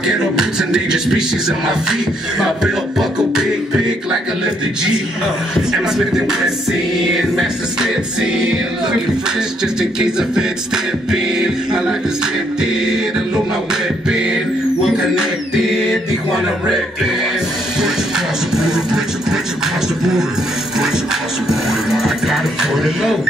Ghetto boots, and endangered species on my feet. My belt buckle big, big like a lifted Jeep. Uh, and my Smith and Wesson, Master Stetson. Looking fresh just in case a Fed step in. I like to step in, alone my weapon. We're connected, Tijuana reppin'. Bridge across the border, bridge, bridge across the border, bridge across the border. I got it for the low.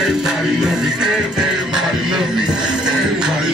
Everybody love me, everybody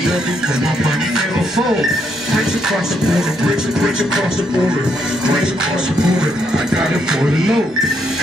cause my money never fold. Bridge across the border, bridge, bridge across the border, bridge across the border. I got it for the low.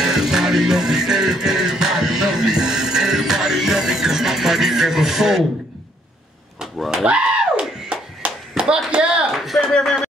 Everybody love me, everybody love me, everybody love me, cause my money never fold. Fuck yeah!